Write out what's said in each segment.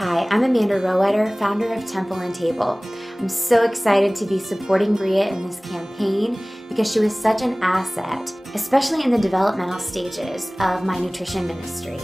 Hi, I'm Amanda Rohwedder, founder of Temple and Table. I'm so excited to be supporting Brea in this campaign because she was such an asset, especially in the developmental stages of my nutrition ministry.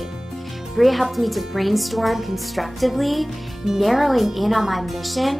Brea helped me to brainstorm constructively, narrowing in on my mission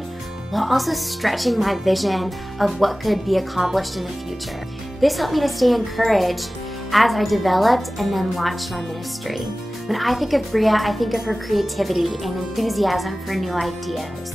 while also stretching my vision of what could be accomplished in the future. This helped me to stay encouraged as I developed and then launched my ministry. When I think of Brea, I think of her creativity and enthusiasm for new ideas.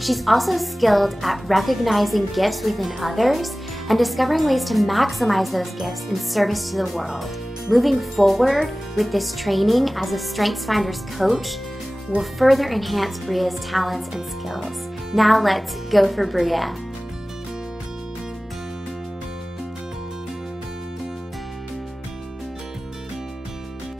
She's also skilled at recognizing gifts within others and discovering ways to maximize those gifts in service to the world. Moving forward with this training as a StrengthsFinders coach will further enhance Brea's talents and skills. Now let's go for Brea.